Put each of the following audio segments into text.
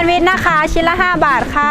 นด์วิชนะคะ ชิ้นละ 5 บาทค่ะ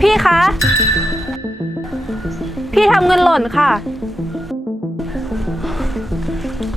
พี่คะ พี่ทำเงินหล่นค่ะ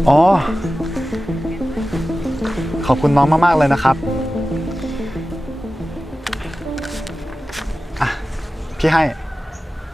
อ๋อ ขอบคุณน้องมาก ๆ เลยนะครับอะพี่ให้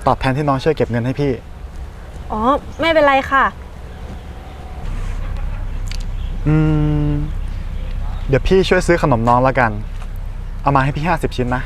ตอบแทนที่น้องช่วยเก็บเงินให้พี่ อ๋อ ไม่เป็นไรค่ะ อืม เดี๋ยวพี่ช่วยซื้อขนมน้องแล้วกัน เอามาให้พี่ 50 ชิ้นนะ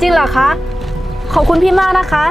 จริงเหรอคะ ขอบคุณพี่มากนะคะ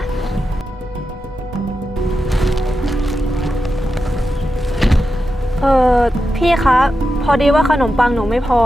เออพี่คะ พอดีว่าขนมปังหนูไม่พอ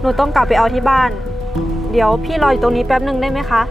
หนูต้องกลับไปเอาที่บ้าน เดี๋ยวพี่รออยู่ตรงนี้แป๊บหนึ่งได้ไหมคะ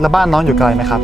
แล้วบ้านน้องอยู่ไกลไหมครับ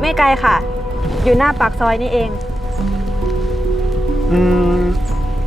ไม่ไกลค่ะ อยู่หน้าปากซอยนี่เอง อืม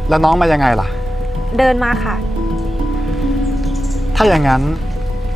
แล้วน้องมายังไงล่ะ เดินมาค่ะ ถ้าอย่างนั้น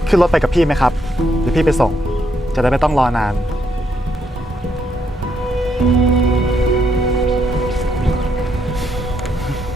ขึ้นรถไปกับพี่ไหมครับเดี๋ยวพี่ไปส่ง จะได้ไม่ต้องรอนาน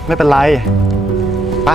ไม่เป็นไรไป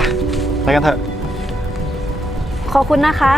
ไปกันเถอะ ขอบคุณนะคะ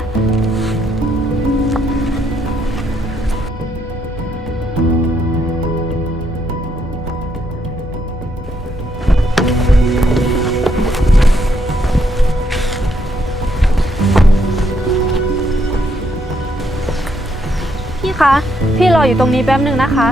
คะ พี่รออยู่ตรงนี้แป๊บหนึ่งนะคะ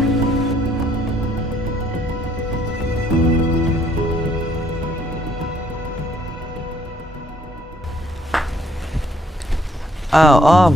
อ้าวอ้อม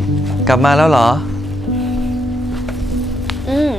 กลับมาแล้วเหรอ อืม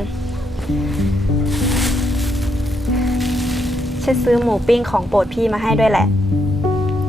ฉันซื้อหมูปิ้งของโปรดพี่มาให้ด้วยแหละ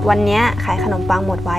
วันเนี้ยขายขนมปังหมดไว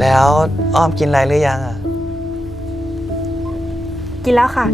แล้วอ้อมกินอะไรหรือยังอะ กินแล้วค่ะ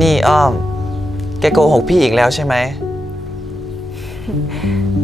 นี่อ้อม แกโกหกพี่อีกแล้วใช่ไหม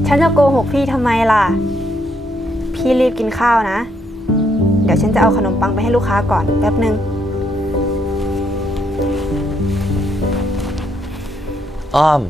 ฉันจะโกหกพี่ทำไมล่ะ พี่รีบกินข้าวนะ เดี๋ยวฉันจะเอาขนมปังไปให้ลูกค้าก่อนแป๊บหนึ่งอ้อม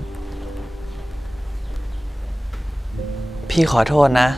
พี่ขอโทษนะ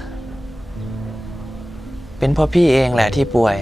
เป็นเพราะพี่เองแหละที่ป่วย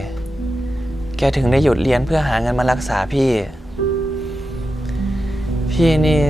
แกถึงได้หยุดเรียนเพื่อหาเงินมารักษาพี่ พี่นี่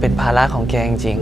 เป็นภาระของแกจริง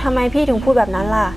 ทำไมพี่ถึงพูดแบบนั้นล่ะ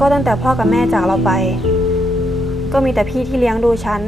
ก็ตั้งแต่พ่อกับแม่จากเราไป ก็มีแต่พี่ที่เลี้ยงดูฉัน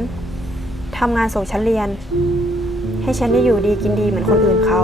ทำงานส่งฉันเรียน ให้ฉันได้อยู่ดีกินดีเหมือนคนอื่นเขา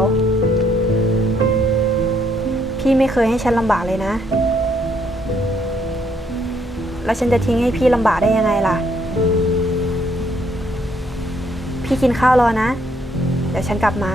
พี่ไม่เคยให้ฉันลำบากเลยนะ แล้วฉันจะทิ้งให้พี่ลำบากได้ยังไงล่ะ พี่กินข้าวรอนะ เดี๋ยวฉันกลับมา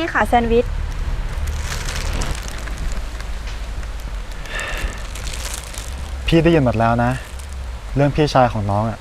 นี่ค่ะแซนด์วิช พี่ได้ยินหมดแล้วนะ เรื่องพี่ชายของน้องอะ่ะ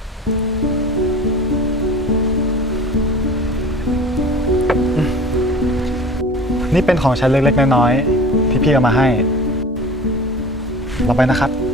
นี่เป็นของใช้เล็กๆน้อยๆที่พี่เอามาให้ เราไปนะครับ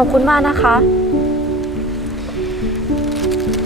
ขอบคุณมากนะคะ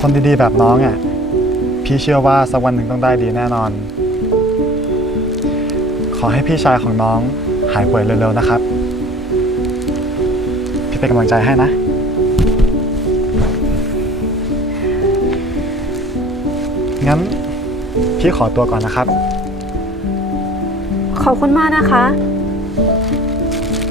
คนดีๆแบบน้องอะ่ะพี่เชื่อว่าสักวันหนึ่งต้องได้ดีแน่นอน ขอให้พี่ชายของน้องหายป่วยเร็วๆนะครับ พี่เป็นกำลังใจให้นะ งั้น พี่ขอตัวก่อนนะครับ ขอบคุณมากนะคะ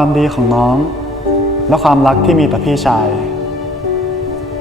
ความดีของน้อง และความรักที่มีต่อพี่ชาย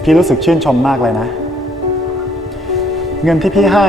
พี่รู้สึกชื่นชมมากเลยนะ เงินที่พี่ให้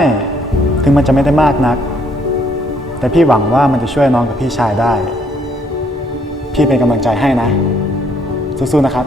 ถึงมันจะไม่ได้มากนัก แต่พี่หวังว่ามันจะช่วยน้องกับพี่ชายได้ พี่เป็นกำลังใจให้นะ สู้ๆนะครับ